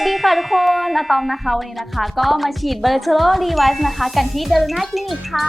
สดีค่ะทุกคนอะตอมนะคะวันนี้นะคะ ก็มาฉีดเบอร์เชโรรีไวส์นะคะ กันที่เดลนาคลินิกค่ะ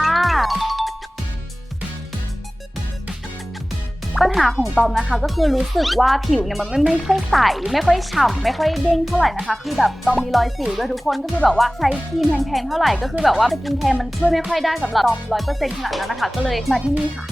ปัญหาของตอมนะคะก็คือรู้สึกว่าผิวเนี่ยมันไม่ไม่ค่อยใส ไม่ค่อยฉ่ำไม่ค่อยเด้งเท่าไหร่นะคะ คือแบบตอมมีรอยสิวด้วยทุกคนก็คือแบบว่าใช้ครีมแพงๆเท่าไหร่ก็คือแบบว่าสกินแคร์มันช่วยไม่ค่อยได้สำหรับตอมร้อยเปอร์เซ็นต์ขนาดนั้นนะคะ ก็เลยมาที่นี่ค่ะ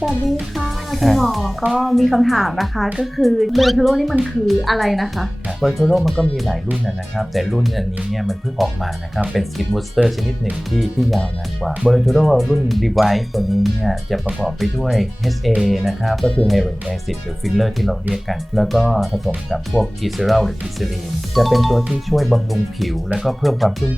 สวัสดีค่ะคุณหมอก็มีคำถามนะคะ ก็คือเบอร์เทโลนี่มันคืออะไรนะคะเบอร์โทโรมันก็มีหลายรุ่นนะนะครับ แต่รุ่นอันนี้เนี่ยมันเพิ่งออกมานะครับ เป็นสกินบูสเตอร์ชนิดหนึ่งที่ที่ยาวนานกว่าเบอร์โทโรรุ่น Device ตัวนี้เนี่ยจะประกอบไปด้วย HA นะครับ ก็คือไฮโดรแอซิดหรือฟิลเลอร์ที่เราเรียกกัน แล้วก็ผสมกับพวกก y เซอรัลหรือกิซ e รีนจะเป็นตัวที่ช่วยบำรุงผิว แล้วก็เพิ่มความชุ่ม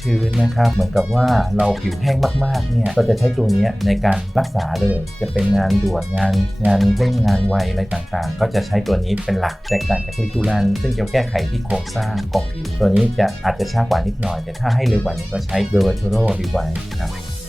ชื้นนะครับ เหมือนกับว่าเราผิวแห้งมากๆเนี่ยก็จะใช้ตัวเนี้ยในการรักษาเลยจะเป็นงานด่วนงานงานเร่งงานไวอะไรต่างๆ ก็จะใช้ตัวนี้เป็นหลักแตกต่างจากลิทูลันซึ่งจะแก้ไขที่โครงสร้างของผิวตัวนี้จะอาจจะช้ากว่านิดหน่อย แต่ถ้าให้เร็วกว่านี้ก็ใช้เบอร์โทโรดีกว่าครับ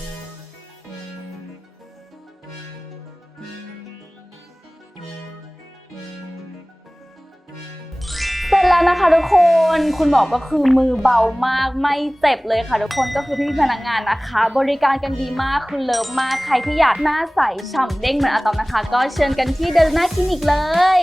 นะคะทุกคนคุณหมอก็คือมือเบามากไม่เจ็บเลยค่ะทุกคนก็คือพี่พนักงานนะคะ บริการกันดีมากคือเลิฟมากใครที่อยากหน้าใสฉ่ำเด้งเหมือนอาตอมนะคะ ก็เชิญกันที่เดลนาคลินิกเลย